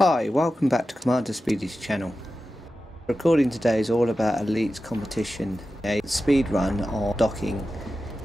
Hi, welcome back to Commander Speedy's channel. Recording today is all about Elite's competition, a speed run or docking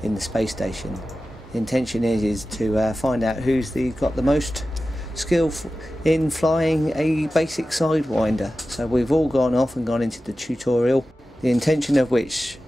in the space station. The intention is, is to uh, find out who's the got the most skill in flying a basic sidewinder. So we've all gone off and gone into the tutorial, the intention of which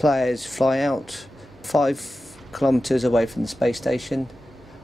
players fly out five kilometres away from the space station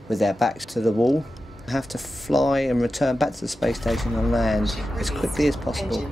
with their backs to the wall have to fly and return back to the space station and land as quickly as possible.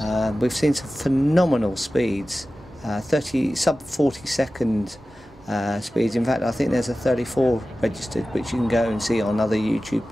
Uh, we've seen some phenomenal speeds, uh, 30 sub 40 second uh, speeds. In fact, I think there's a 34 registered, which you can go and see on other YouTube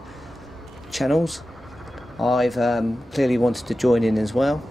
channels. I've um, clearly wanted to join in as well.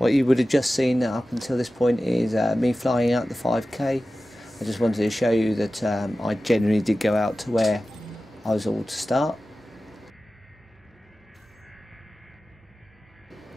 What you would have just seen up until this point is uh, me flying out the 5k. I just wanted to show you that um, I genuinely did go out to where I was all to start.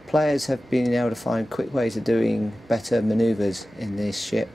Players have been able to find quick ways of doing better manoeuvres in this ship.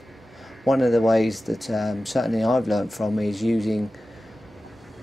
One of the ways that um, certainly I've learnt from is using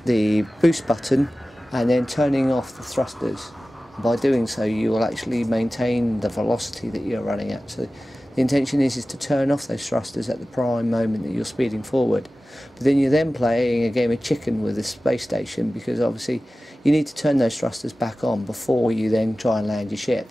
the boost button and then turning off the thrusters by doing so you will actually maintain the velocity that you're running at. So the intention is, is to turn off those thrusters at the prime moment that you're speeding forward. But then you're then playing a game of chicken with the space station because obviously you need to turn those thrusters back on before you then try and land your ship.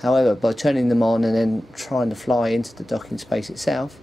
However, by turning them on and then trying to fly into the docking space itself,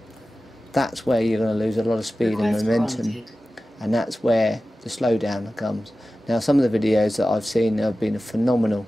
that's where you're going to lose a lot of speed and momentum. And that's where the slowdown comes. Now, some of the videos that I've seen have been phenomenal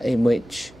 in which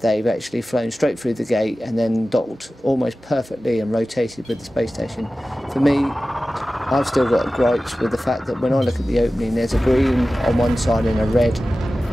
they've actually flown straight through the gate and then docked almost perfectly and rotated with the space station. For me, I've still got gripes with the fact that when I look at the opening, there's a green on one side and a red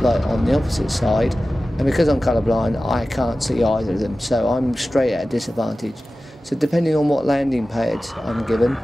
light on the opposite side, and because I'm colourblind, I can't see either of them, so I'm straight at a disadvantage. So depending on what landing pad I'm given,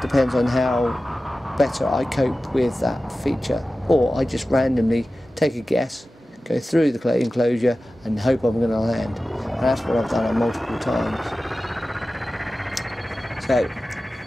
depends on how better I cope with that feature, or I just randomly take a guess go through the enclosure and hope I'm going to land. And that's what I've done on multiple times. So,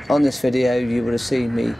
on this video you would have seen me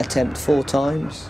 attempt four times.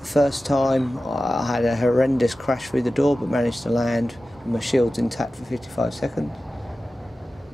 The first time I had a horrendous crash through the door but managed to land with my shields intact for 55 seconds.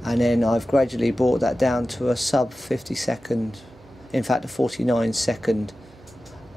And then I've gradually brought that down to a sub 50 second, in fact a 49 second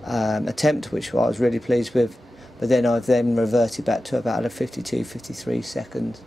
um, attempt which I was really pleased with but then I've then reverted back to about a 52, 53 seconds.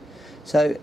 So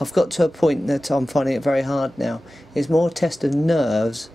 I've got to a point that I'm finding it very hard now. It's more a test of nerves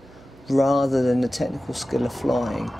rather than the technical skill of flying.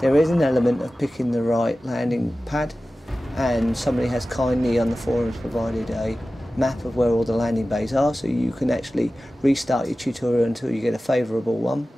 There is an element of picking the right landing pad and somebody has kindly on the forums provided a map of where all the landing bays are so you can actually restart your tutorial until you get a favourable one.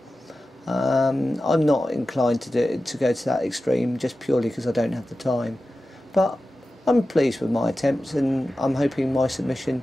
Um, I'm not inclined to do to go to that extreme just purely because I don't have the time. But I'm pleased with my attempts and I'm hoping my submission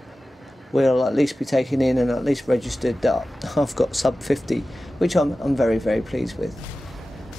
will at least be taken in and at least registered that I've got sub 50, which I'm, I'm very, very pleased with.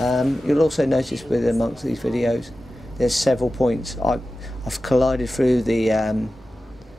Um, you'll also notice with amongst these videos, there's several points. I, I've collided through the, um,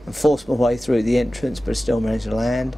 and forced my way through the entrance but still managed to land.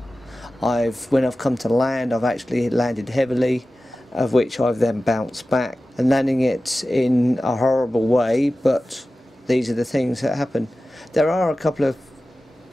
I've when I've come to land I've actually landed heavily of which I've then bounced back. And landing it in a horrible way but these are the things that happen. There are a couple of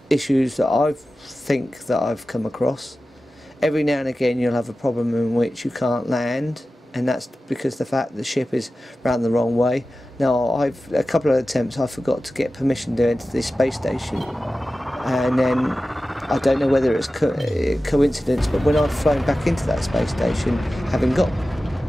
issues that I think that I've come across. Every now and again you'll have a problem in which you can't land and that's because the fact the ship is round the wrong way. Now I've a couple of attempts I forgot to get permission to enter this space station. And then I don't know whether it's co coincidence, but when I've flown back into that space station, having got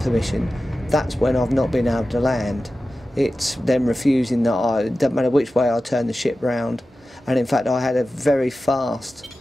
permission, that's when I've not been able to land. It's them refusing that I, don't matter which way I turn the ship round. And in fact, I had a very fast,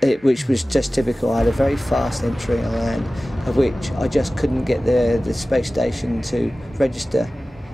it, which was just typical, I had a very fast entry on land, of which I just couldn't get the, the space station to register.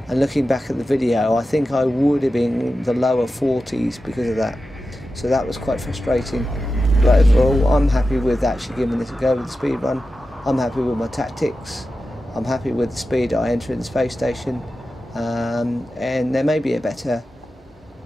And looking back at the video, I think I would have been the lower 40s because of that. So that was quite frustrating. But overall, I'm happy with actually giving this a go with the speed run. I'm happy with my tactics. I'm happy with the speed I enter in the space station. Um, and there may be a better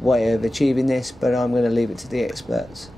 way of achieving this, but I'm going to leave it to the experts.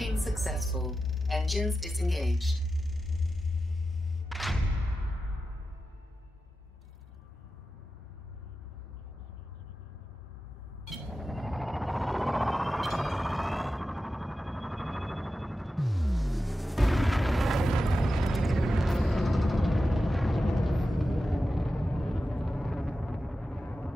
Docking successful. Engines disengaged.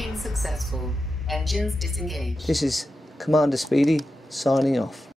Docking successful. Engines disengaged. This is Commander Speedy signing off.